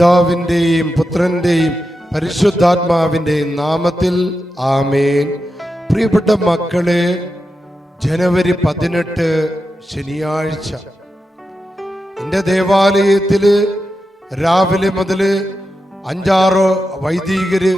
പിതാവിന്റെയും പുത്രന്റെയും പരിശുദ്ധാത്മാവിന്റെയും നാമത്തിൽ ആമേൻ. പ്രിയപ്പെട്ട മക്കളെ ജനുവരി പതിനെട്ട് ശനിയാഴ്ച. എന്റെ ദേവാലയത്തിൽ രാവിലെ മുതൽ അഞ്ചാറോ വൈദികര്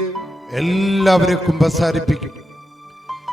എല്ലാവരും കുമ്പസാരിപ്പിക്കും.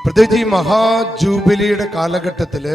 പ്രത്യേകിച്ച് ഈ മഹാജൂബിലിയുടെ കാലഘട്ടത്തിൽ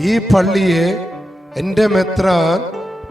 ഈ പള്ളിയെ എന്റെ മെത്രാൻ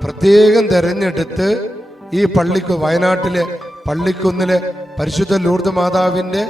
പ്രത്യേകം തെരഞ്ഞെടുത്ത് ഈ പള്ളിക്ക് വയനാട്ടിലെ പള്ളിക്കുന്നിലെ പരിശുദ്ധ ലൂർദ് മാതാവിന്റെ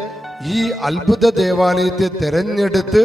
ഈ അത്ഭുത ദേവാലയത്തെ തെരഞ്ഞെടുത്ത്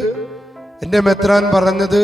എന്റെ മെത്രാൻ പറഞ്ഞത്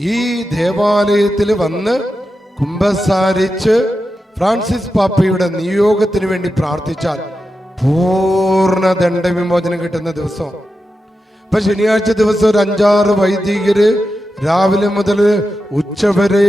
ഈ ദേവാലയത്തിൽ വന്ന് കുംഭസാരിച്ച് ഫ്രാൻസിസ് പാപ്പയുടെ നിയോഗത്തിന് വേണ്ടി പ്രാർത്ഥിച്ചാൽ പൂർണ ദണ്ഡവിമോചനം കിട്ടുന്ന ദിവസം. ഇപ്പൊ ശനിയാഴ്ച ദിവസം ഒരു അഞ്ചാറ് വൈദികര് രാവിലെ മുതൽ ഉച്ചവരെ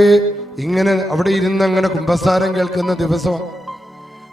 ഇങ്ങനെ അവിടെ ഇരുന്ന് അങ്ങനെ കുംഭസാരം കേൾക്കുന്ന ദിവസമാണ്.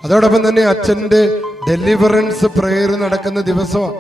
അതോടൊപ്പം തന്നെ അച്ഛന്റെ ഡെലിവറൻസ് പ്രെയർ നടക്കുന്ന ദിവസമാണ്.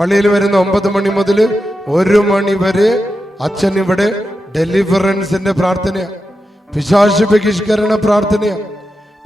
പള്ളിയിൽ വരുന്ന ഒമ്പത് മണി മുതൽ ഒരു മണി വരെ അച്ഛൻ ഇവിടെ ഡെലിവറൻസിന്റെ പ്രാർത്ഥനയാണ്. പിശാശു ബഹിഷ്കരണ പ്രാർത്ഥനയാണ്.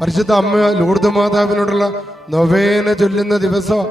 പരിശുദ്ധ അമ്മ ലൂർദ് മാതാവിനോടുള്ള നൊവേന ചൊല്ലുന്ന ദിവസം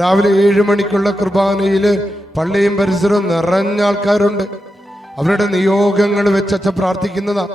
രാവിലെ ഏഴ് മണിക്കുള്ള കുർബാനയിൽ പള്ളിയും പരിസരവും നിറഞ്ഞ ആൾക്കാരുണ്ട്. അവരുടെ നിയോഗങ്ങൾ വെച്ചച്ച പ്രാർത്ഥിക്കുന്നതാ.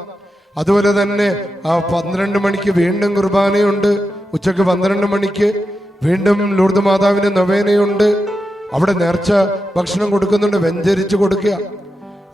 അതുപോലെ തന്നെ ആ പന്ത്രണ്ട് മണിക്ക് വീണ്ടും കുർബാനയുണ്ട്. ഉച്ചയ്ക്ക് പന്ത്രണ്ട് മണിക്ക് വീണ്ടും ലൂർദ് മാതാവിന് നൊവേനയുണ്ട്. അവിടെ നേർച്ച ഭക്ഷണം കൊടുക്കുന്നുണ്ട് വെഞ്ചരിച്ച് കൊടുക്കുക.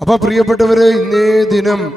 അപ്പൊ പ്രിയപ്പെട്ടവരെ ഇന്നേ ദിനം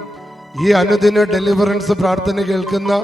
ഈ അനുദിന ഡെലിവറൻസ് പ്രാർത്ഥന കേൾക്കുന്ന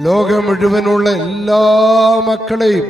ലോകം മുഴുവനുള്ള എല്ലാ മക്കളെയും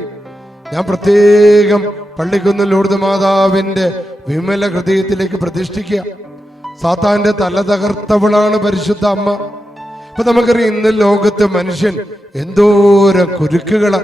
ഞാൻ പ്രത്യേകം പള്ളിക്കുന്ന് ലൂർദ് മാതാവിന്റെ വിമല ഹൃദയത്തിലേക്ക് പ്രതിഷ്ഠിക്കുക. സാത്താന്റെ തല തകർത്തവളാണ് പരിശുദ്ധ അമ്മ. അപ്പൊ നമുക്കറിയാം ഇന്ന് ലോകത്ത് മനുഷ്യൻ എന്തോര കുരുക്കുകളാ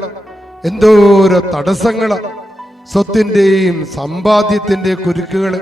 എന്തോര തടസ്സങ്ങളാ. സ്വത്തിന്റെയും സമ്പാദ്യത്തിന്റെയും കുരുക്കുകൾ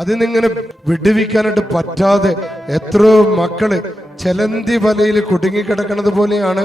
അതിൽ നിന്നിങ്ങനെ വിടുവിക്കാനായിട്ട് പറ്റാതെ എത്രയോ മക്കൾ ചെലന്തി വലയിൽ കുടുങ്ങിക്കിടക്കുന്നത് പോലെയാണ്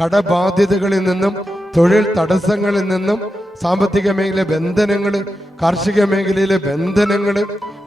കടബാധ്യതകളിൽ നിന്നും തൊഴിൽ തടസ്സങ്ങളിൽ നിന്നും സാമ്പത്തിക മേഖല ബന്ധനങ്ങൾ കാർഷിക മേഖലയിലെ ബന്ധനങ്ങൾ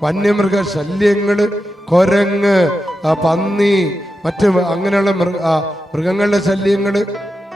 വന്യമൃഗ ശല്യങ്ങൾ കൊരങ്ങ് പന്നി മറ്റ് അങ്ങനെയുള്ള മൃഗ മൃഗങ്ങളുടെ ശല്യങ്ങൾ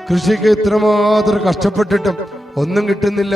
കൃഷിക്ക് ഇത്രമാത്രം കഷ്ടപ്പെട്ടിട്ടും ഒന്നും കിട്ടുന്നില്ല.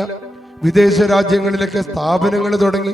വിദേശ രാജ്യങ്ങളിലൊക്കെ സ്ഥാപനങ്ങൾ തുടങ്ങി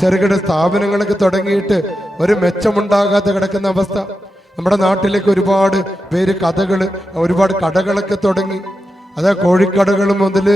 ചെറുകിട സ്ഥാപനങ്ങളൊക്കെ തുടങ്ങിയിട്ട് ഒരു മെച്ചമുണ്ടാകാതെ കിടക്കുന്ന അവസ്ഥ. നമ്മുടെ നാട്ടിലേക്ക് ഒരുപാട് പേര് കഥകൾ ഒരുപാട് കടകളൊക്കെ തുടങ്ങി. അതാ കോഴിക്കടകൾ മുതൽ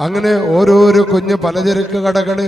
അങ്ങനെ ഓരോരോ കുഞ്ഞു പലചരക്ക് കടകൾ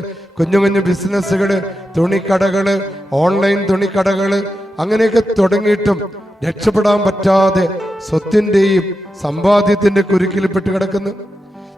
കുഞ്ഞു കുഞ്ഞു ബിസിനസ്സുകൾ തുണിക്കടകൾ ഓൺലൈൻ തുണിക്കടകൾ അങ്ങനെയൊക്കെ തുടങ്ങിയിട്ടും രക്ഷപ്പെടാൻ പറ്റാതെ സ്വത്തിന്റെയും സമ്പാദ്യത്തിന്റെ കുരുക്കിൽപ്പെട്ട് കിടക്കുന്നു.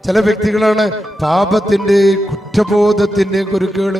ചില വ്യക്തികളാണ് പാപത്തിന്റെയും കുറ്റബോധത്തിന്റെയും കുരുക്കുകൾ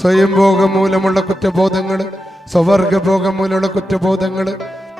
സ്വയംഭോഗം മൂലമുള്ള കുറ്റബോധങ്ങൾ സ്വവർഗഭോഗം മൂലമുള്ള കുറ്റബോധങ്ങൾ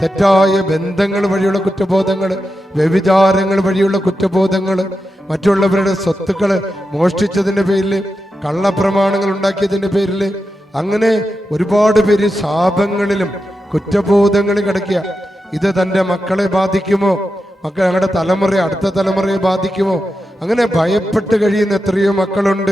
തെറ്റായ ബന്ധങ്ങൾ വഴിയുള്ള കുറ്റബോധങ്ങൾ വ്യഭിചാരങ്ങൾ വഴിയുള്ള കുറ്റബോധങ്ങൾ മറ്റുള്ളവരുടെ സ്വത്തുക്കൾ മോഷ്ടിച്ചതിന്റെ പേരിൽ കള്ളപ്രമാണങ്ങൾ ഉണ്ടാക്കിയതിന്റെ പേരിൽ അങ്ങനെ ഒരുപാട് പേര് ശാപങ്ങളിലും കുറ്റബോധങ്ങളിൽ കിടക്കുക. ഇത് തന്റെ മക്കളെ ബാധിക്കുമോ? മക്കൾ ഞങ്ങളുടെ തലമുറയെ അടുത്ത തലമുറയെ ബാധിക്കുമോ? അങ്ങനെ ഭയപ്പെട്ട് കഴിയുന്ന എത്രയോ മക്കളുണ്ട്.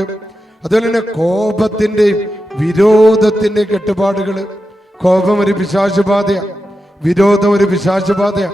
അതുപോലെ തന്നെ കോപത്തിന്റെയും വിരോധത്തിന്റെയും കെട്ടുപാടുകൾ. കോപം ഒരു പിശാചുബാധയാ വിരോധം ഒരു പിശാചുബാധയാ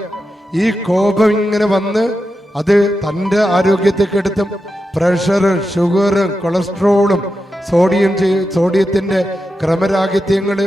ഈ കോപം ഇങ്ങനെ വന്ന് അത് തന്റെ ആരോഗ്യത്തെ കെടുത്തും പ്രഷറും ഷുഗറും കൊളസ്ട്രോളും സോഡിയം സോഡിയത്തിന്റെ സോഡിയത്തിന്റെ ക്രമരാഹിത്യങ്ങൾ.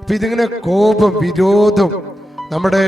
അപ്പൊ ഇതിങ്ങനെ കോപം വിരോധം നമ്മുടെ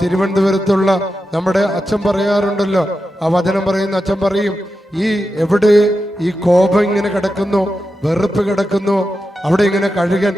തിരുവനന്തപുരത്തുള്ള നമ്മുടെ അച്ഛൻ പറയാറുണ്ടല്ലോ ആ വചനം പറയുന്ന അച്ഛൻ പറയും ഈ എവിടെ ഈ കോപം ഇങ്ങനെ കിടക്കുന്നു വെറുപ്പ് കിടക്കുന്നു അവിടെ ഇങ്ങനെ കഴുകൻ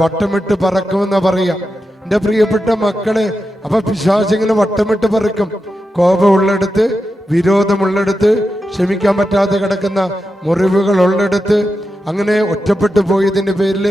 വട്ടമിട്ട് പറക്കുമെന്നാ പറയാ എന്റെ പ്രിയപ്പെട്ട മക്കളെ അപ്പൊ പിശാചിങ്ങനെ വട്ടമിട്ട് പറക്കും. കോപം ഉള്ളിടത്ത് വിരോധമുള്ളിടത്ത് ക്ഷമിക്കാൻ പറ്റാതെ കിടക്കുന്ന മുറിവുകൾ ഉള്ളിടത്ത്. അങ്ങനെ ഒറ്റപ്പെട്ടു പോയതിന്റെ പേരിൽ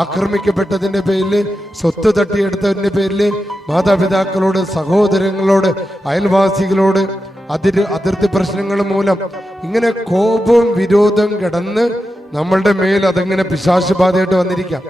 ആക്രമിക്കപ്പെട്ടതിന്റെ പേരിൽ സ്വത്ത് തട്ടിയെടുത്തതിന്റെ പേരിൽ മാതാപിതാക്കളോട് സഹോദരങ്ങളോട് അയൽവാസികളോട് അതിര് അതിർത്തി പ്രശ്നങ്ങൾ മൂലം ഇങ്ങനെ കോപവും വിരോധം കിടന്ന് നമ്മളുടെ മേൽ അതങ്ങനെ പിശാശുബാധയായിട്ട് വന്നിരിക്കാം.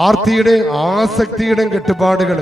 ആർത്തിയുടെ ആസക്തിയുടെ കെട്ടുപാടുകൾ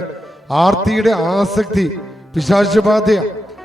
ആർത്തിയുടെ ആസക്തി പിശാശുബാധയാ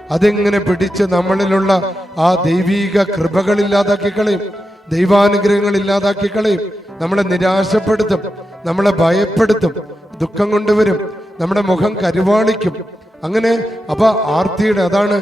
അതെങ്ങനെ പിടിച്ച് നമ്മളിലുള്ള ആ ദൈവീക കൃപകൾ ഇല്ലാതാക്കി കളയും ദൈവാനുഗ്രഹങ്ങൾ ഇല്ലാതാക്കി കളയും നമ്മളെ നിരാശപ്പെടുത്തും നമ്മളെ ഭയപ്പെടുത്തും ദുഃഖം കൊണ്ടുവരും നമ്മുടെ മുഖം കരുവാളിക്കും അങ്ങനെ അപ്പൊ ആർത്തിയുടെ അതാണ്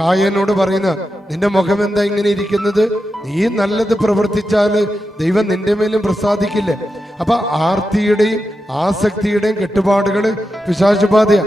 കായനോട് പറയുന്നത് നിന്റെ മുഖം എന്താ ഇങ്ങനെ ഇരിക്കുന്നത്? നീ നല്ലത് പ്രവർത്തിച്ചാൽ ദൈവം നിന്റെ മേലും പ്രസാദിക്കില്ലേ? അപ്പൊ ആർത്തിയുടെയും ആസക്തിയുടെയും കെട്ടുപാടുകൾ പിശാചുബാധയാ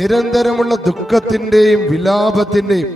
നിരന്തരമുള്ള ദുഃഖത്തിന്റെയും വിലാപത്തിന്റെയും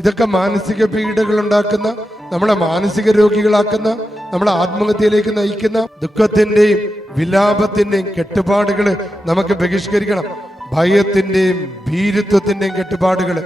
ഇതൊക്കെ മാനസിക പീഡകൾ ഉണ്ടാക്കുന്ന നമ്മളെ മാനസിക രോഗികളാക്കുന്ന നമ്മളെ ആത്മഹത്യയിലേക്ക് നയിക്കുന്ന ദുഃഖത്തിന്റെയും വിലാപത്തിന്റെയും കെട്ടുപാടുകൾ നമുക്ക് ബഹിഷ്കരിക്കണം. ഭയത്തിന്റെയും ഭീരുത്വത്തിന്റെയും കെട്ടുപാടുകൾ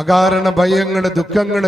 അകാരണ ഭയങ്ങൾ ദുഃഖങ്ങൾ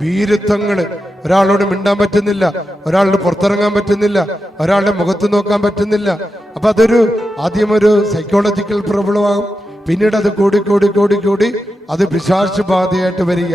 ഭീരുത്വങ്ങൾ. ഒരാളോട് മിണ്ടാൻ പറ്റുന്നില്ല ഒരാളോട് പുറത്തിറങ്ങാൻ പറ്റുന്നില്ല ഒരാളുടെ മുഖത്ത് നോക്കാൻ പറ്റുന്നില്ല. അപ്പൊ അതൊരു ആദ്യം ഒരു സൈക്കോളജിക്കൽ പ്രോബ്ലം ആകും പിന്നീട് അത് കൂടി കൂടി കൂടി കൂടി അത് വിശ്വാസ ബാധയായിട്ട് വരിക.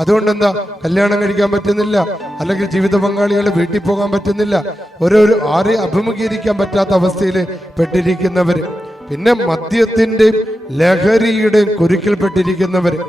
അതുകൊണ്ട് എന്താ കല്യാണം കഴിക്കാൻ പറ്റുന്നില്ല അല്ലെങ്കിൽ ജീവിത പങ്കാളികളെ വീട്ടിൽ പോകാൻ പറ്റുന്നില്ല. ഓരോരു ആരെ അഭിമുഖീകരിക്കാൻ പറ്റാത്ത അവസ്ഥയിൽ പെട്ടിരിക്കുന്നവര്. പിന്നെ മദ്യത്തിന്റെയും ലഹരിയുടെയും കുരുക്കിൽപ്പെട്ടിരിക്കുന്നവര്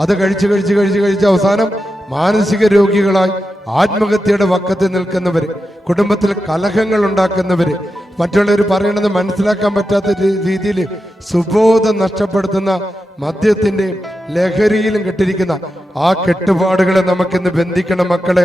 അത് കഴിച്ച് കഴിച്ച് കഴിച്ച് കഴിച്ച് അവസാനം മാനസിക രോഗികളായി ആത്മഹത്യയുടെ വക്കത്ത് നിൽക്കുന്നവര് കുടുംബത്തിൽ കലഹങ്ങൾ ഉണ്ടാക്കുന്നവര് മറ്റുള്ളവർ പറയണത് മനസ്സിലാക്കാൻ പറ്റാത്ത രീതിയിൽ സുബോധം നഷ്ടപ്പെടുത്തുന്ന മദ്യത്തിന്റെയും ലഹരിയിലും കെട്ടിരിക്കുന്ന ആ കെട്ടുപാടുകളെ നമുക്കിന്ന് ബന്ധിക്കണം മക്കളെ.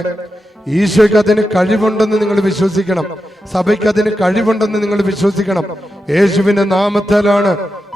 ഈശോയ്ക്ക് അതിന് കഴിവുണ്ടെന്ന് നിങ്ങൾ വിശ്വസിക്കണം. സഭയ്ക്ക് അതിന് കഴിവുണ്ടെന്ന് നിങ്ങൾ വിശ്വസിക്കണം. യേശുവിന്റെ നാമത്താലാണ്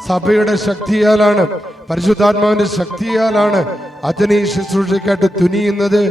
സഭയുടെ ശക്തിയാലാണ് പരിശുദ്ധാത്മാവിന്റെ ശക്തിയാലാണ് അച്ഛനെ ഈ ശുശ്രൂഷയ്ക്കായിട്ട് തുനിയുന്നത്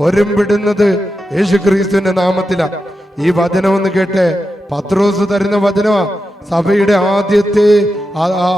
ഒരുമ്പിടുന്നത് യേശു ക്രിസ്തുവിന്റെ നാമത്തിലാണ് ഈ വചനം ഒന്ന് കേട്ടെ പത്രോസ് തരുന്ന വചനമാ. സഭയുടെ ആദ്യത്തെ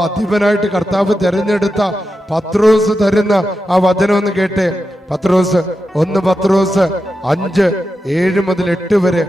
അധിപനായിട്ട് കർത്താവ് തെരഞ്ഞെടുത്ത പത്രോസ് തരുന്ന ആ വചനം ഒന്ന് കേട്ടെ. പത്രോസ് ഒന്ന് പത്രോസ് അഞ്ച് ഏഴ് മുതൽ എട്ട് വരെ.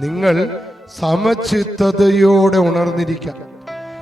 നിങ്ങൾ സമചിത്തതയോടെ ഉണർന്നിരിക്കാം.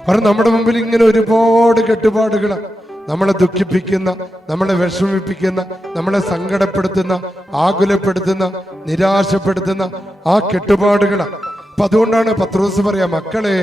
കാരണം നമ്മുടെ മുമ്പിൽ ഇങ്ങനെ ഒരുപാട് കെട്ടുപാടുകളാണ് നമ്മളെ ദുഃഖിപ്പിക്കുന്ന നമ്മളെ വിഷമിപ്പിക്കുന്ന നമ്മളെ സങ്കടപ്പെടുത്തുന്ന ആകുലപ്പെടുത്തുന്ന നിരാശപ്പെടുത്തുന്ന ആ കെട്ടുപാടുകളാണ് അപ്പൊ അതുകൊണ്ടാണ് പത്രോസ് പറയാ മക്കളെ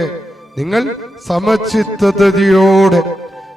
നിങ്ങൾ സമചിത്തതയോടെ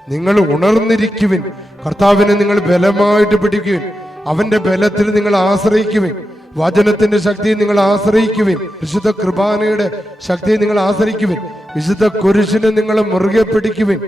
നിങ്ങൾ ഉണർന്നിരിക്കുവിൻ. കർത്താവിനെ നിങ്ങൾ ബലമായിട്ട് പിടിക്കുവിൻ. അവന്റെ ബലത്തിൽ നിങ്ങൾ ആശ്രയിക്കുവിൻ. വചനത്തിന്റെ ശക്തി നിങ്ങൾ ആശ്രയിക്കുവിൻ. വിശുദ്ധ കൃപാനയുടെ ശക്തി നിങ്ങൾ ആശ്രയിക്കുവിൻ. വിശുദ്ധ കുരിശിനെ നിങ്ങൾ മുറുകെ പിടിക്കുവിൻ.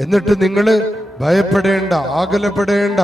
എന്നിട്ട് നിങ്ങൾ ഭയപ്പെടേണ്ട ആകലപ്പെടേണ്ട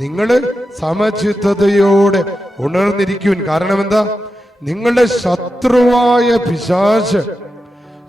നിങ്ങൾ സമചിത്തതയോടെ ഉണർന്നിരിക്കുവിൻ. കാരണം എന്താ? നിങ്ങളുടെ ശത്രുവായ പിശാച്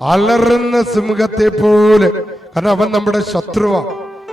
അലറുന്ന സിംഹത്തെ പോലെ. കാരണം അവൻ നമ്മുടെ ശത്രുവാ.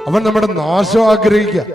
അവൻ നമ്മുടെ നാശം ആഗ്രഹിക്കുക.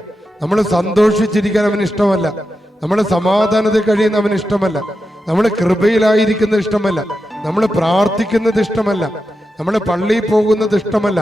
നമ്മൾ സന്തോഷിച്ചിരിക്കാൻ അവന് ഇഷ്ടമല്ല. നമ്മൾ സമാധാനത്തിൽ കഴിയുന്ന അവന് ഇഷ്ടമല്ല. നമ്മൾ കൃപയിലായിരിക്കുന്നത് ഇഷ്ടമല്ല. നമ്മൾ പ്രാർത്ഥിക്കുന്നത് ഇഷ്ടമല്ല. നമ്മൾ പള്ളിയിൽ പോകുന്നത് ഇഷ്ടമല്ല.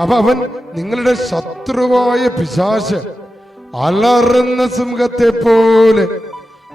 അപ്പൊ അവൻ നിങ്ങളുടെ ശത്രുവായ പിശാശ് അലറുന്ന സിംഹത്തെ പോലെ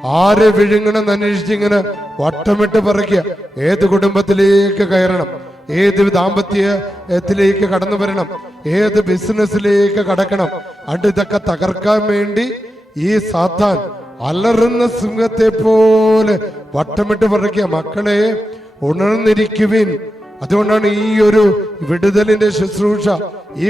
ആരെ വിഴുങ്ങണം അന്വേഷിച്ച് ഇങ്ങനെ വട്ടമിട്ട് പറയ്ക്കുക ഏത് കുടുംബത്തിലേക്ക് കയറണം? ഏത് ദാമ്പത്യത്തിലേക്ക് കടന്നു വരണം? ഏത് ബിസിനസ്സിലേക്ക് കടക്കണം? അടുത്തൊക്കെ തകർക്കാൻ വേണ്ടി ഈ സാത്താൻ അലറുന്ന സിംഹത്തെ പോലെ വട്ടമിട്ട് പറയുക മക്കളെ ഉണർന്നിരിക്കുവിൻ. അതുകൊണ്ടാണ് ഈ ഒരു വിടുതലിന്റെ ശുശ്രൂഷ. ഈ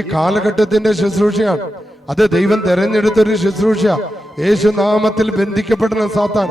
കാലഘട്ടത്തിന്റെ ശുശ്രൂഷയാണ്. അത് ദൈവം തെരഞ്ഞെടുത്തൊരു ശുശ്രൂഷ യേശു നാമത്തിൽ ബന്ധിക്കപ്പെടണം സാത്താൻ.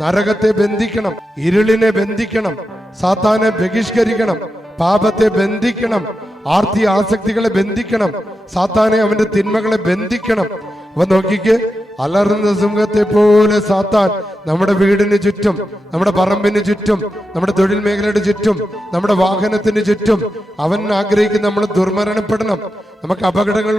നരകത്തെ ബന്ധിക്കണം ഇരുളിനെ ബന്ധിക്കണം സാത്താനെ ബഹിഷ്കരിക്കണം പാപത്തെ ബന്ധിക്കണം ആർത്തി ആസക്തികളെ ബന്ധിക്കണം സാത്താനെ അവന്റെ തിന്മകളെ ബന്ധിക്കണം. അപ്പൊ നോക്കിക്ക് അലറുന്ന സിംഹത്തെ പോലെ സാത്താൻ നമ്മുടെ വീടിന് ചുറ്റും നമ്മുടെ പറമ്പിന് ചുറ്റും നമ്മുടെ തൊഴിൽ മേഖലയുടെ ചുറ്റും നമ്മുടെ വാഹനത്തിന് ചുറ്റും അവൻ ആഗ്രഹിക്കുന്ന നമ്മൾ ദുർമരണപ്പെടണം നമുക്ക് അപകടങ്ങൾ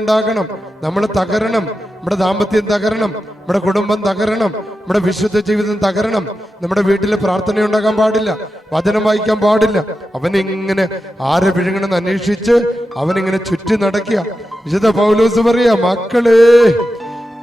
ഉണ്ടാകണം നമ്മൾ തകരണം നമ്മുടെ ദാമ്പത്യം തകരണം നമ്മുടെ കുടുംബം തകരണം നമ്മുടെ വിശുദ്ധ ജീവിതം തകരണം നമ്മുടെ വീട്ടിൽ പ്രാർത്ഥന ഉണ്ടാകാൻ പാടില്ല വചനം വായിക്കാൻ പാടില്ല. അവനിങ്ങനെ ആരെ വിഴുങ്ങണമെന്ന് അന്വേഷിച്ച് അവനിങ്ങനെ ചുറ്റി നടക്കുക. വിശുദ്ധ പൗലോസ് പറയാ മക്കളെ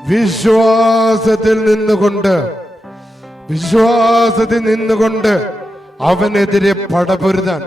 വിശ്വാസത്തിൽ നിന്നുകൊണ്ട് വിശ്വാസത്തിൽ നിന്നുകൊണ്ട് അവനെതിരെ പടപൊരുതാൻ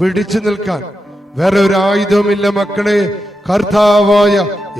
പിടിച്ചു നിൽക്കാൻ. വേറെ ഒരു ആയുധവുമില്ല മക്കളെ. കർത്താവായ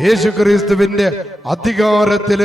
യേശു ക്രിസ്തുവിന്റെ അധികാരത്തിൽ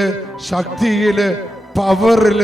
ശക്തിയിൽ പവറിൽ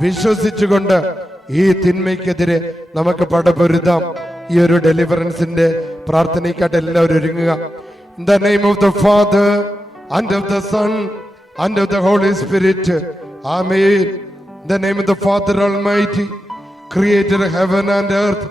വിശ്വസിച്ചുകൊണ്ട് ഈ തിന്മയ്ക്കെതിരെ നമുക്ക് പടപൊരുതാം. ഈ ഒരു ഡെലിവറൻസിന്റെ പ്രാർത്ഥനയ്ക്കായിട്ട് എല്ലാവരും ഒരുങ്ങുക. In the name of the father and of the son of the Holy Spirit. Amen. In the name of the Father Almighty, creator of heaven and earth,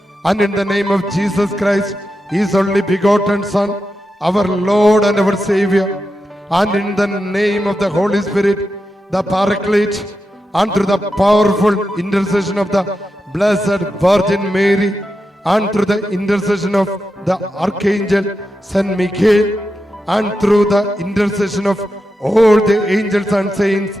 and in the name of Jesus Christ, his only begotten Son, our Lord and our Savior, and in the name of the Holy Spirit, the Paraclete, and through the powerful intercession of the Blessed Virgin Mary, and through the intercession of the Archangel Saint Michael, and through the intercession of all the angels and saints,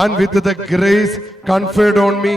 and with the grace conferred on me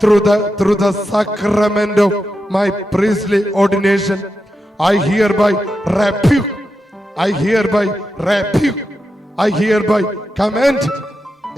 through the through the sacrament of my priestly ordination, I hereby rebuke, I hereby rebuke, I hereby command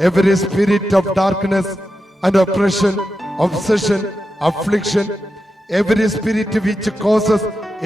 every spirit of darkness and oppression, obsession, affliction, every spirit which causes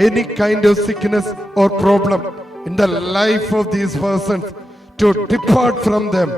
any kind of sickness or problem in the life of these persons to depart from them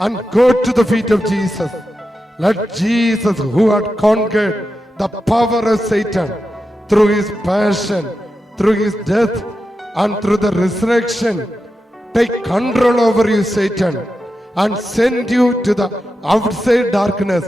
and go to the feet of Jesus. Let Jesus, who had conquered the power of Satan through his passion, through his death, and through the resurrection, take control over you, Satan, and send you to the outside darkness.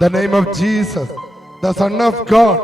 The name of Jesus, the Son of God,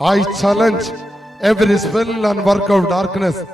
I challenge every spell and work of darkness,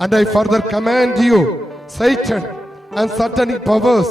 and I further command you, Satan and satanic powers,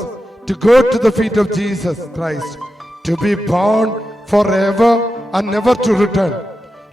to go to the feet of Jesus Christ, to be born forever and never to return.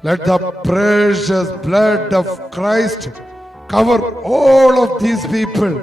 Let the precious blood of Christ cover all of these people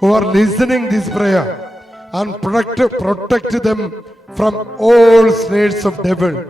who are listening this prayer and protect, protect them from all snares of devil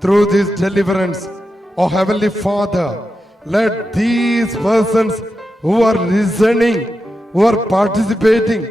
through this deliverance. O Heavenly Father, let these persons who are listening, who are participating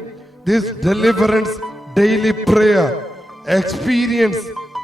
this deliverance daily prayer experience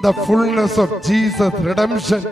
the fullness of Jesus redemption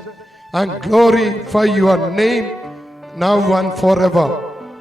and glorify your name now and forever.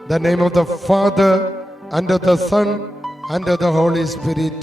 The name of the Father and of the Son and of the Holy Spirit.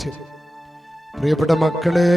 പ്രിയപ്പെട്ട മക്കളെ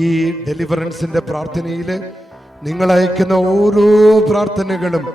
ഈ ഡെലിവറൻസിന്റെ പ്രാർത്ഥനയിൽ നിങ്ങൾ അയക്കുന്ന ഓരോ പ്രാർത്ഥനകളും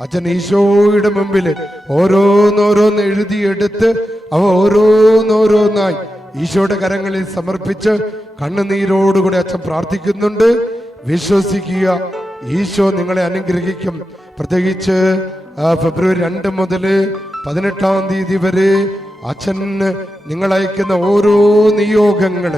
അച്ഛൻ ഈശോയുടെ മുമ്പിൽ ഓരോന്നോരോന്ന് എഴുതിയെടുത്ത് അവ ഓരോന്നോരോന്നായി ഈശോയുടെ കരങ്ങളിൽ സമർപ്പിച്ച് കണ്ണുനീരോടുകൂടി അച്ഛൻ പ്രാർത്ഥിക്കുന്നുണ്ട്. വിശ്വസിക്കുക ഈശോ നിങ്ങളെ അനുഗ്രഹിക്കും. പ്രത്യേകിച്ച് ഫെബ്രുവരി രണ്ട് മുതൽ പതിനെട്ടാം തീയതി വരെ അച്ഛന് നിങ്ങൾ അയക്കുന്ന ഓരോ നിയോഗങ്ങൾ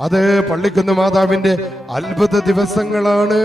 അത് പള്ളിക്കുന്ന് മാതാവിന്റെ അത്ഭുത ദിവസങ്ങളാണ്.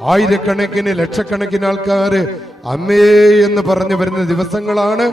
ആയിരക്കണക്കിന് ലക്ഷക്കണക്കിന് ആൾക്കാർ അമ്മേ എന്ന് പറഞ്ഞു വരുന്ന ദിവസങ്ങളാണ്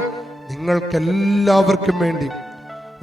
നിങ്ങൾക്കെല്ലാവർക്കും വേണ്ടി.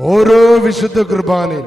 ഓരോ വിശുദ്ധ കുർബാനയിൽ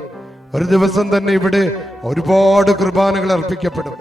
ഒരു ദിവസം തന്നെ ഇവിടെ ഒരുപാട് കുർബാനകൾ അർപ്പിക്കപ്പെടും.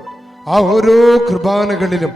ആ ഓരോ കുർബാനകളിലും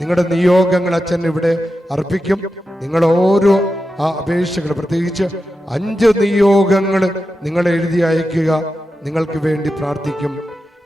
നിങ്ങളുടെ നിയോഗങ്ങൾ അച്ഛൻ ഇവിടെ അർപ്പിക്കും. നിങ്ങൾ ഓരോ ആ അപേക്ഷകൾ പ്രത്യേകിച്ച് അഞ്ച് നിയോഗങ്ങൾ നിങ്ങൾ എഴുതി അയക്കുക നിങ്ങൾക്ക് വേണ്ടി പ്രാർത്ഥിക്കും.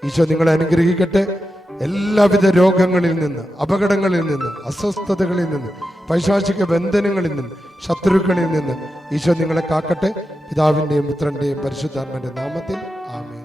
ഈശോ നിങ്ങളെ അനുഗ്രഹിക്കട്ടെ. എല്ലാവിധ രോഗങ്ങളിൽ നിന്ന് അപകടങ്ങളിൽ നിന്ന് അസ്വസ്ഥതകളിൽ നിന്ന് പൈശാചിക ബന്ധനങ്ങളിൽ നിന്ന് ശത്രുക്കളിൽ നിന്ന് ഈശോ നിങ്ങളെ കാക്കട്ടെ. പിതാവിന്റെയും പുത്രന്റെയും പരിശുദ്ധാത്മന്റെ നാമത്തിൽ ആമേൻ.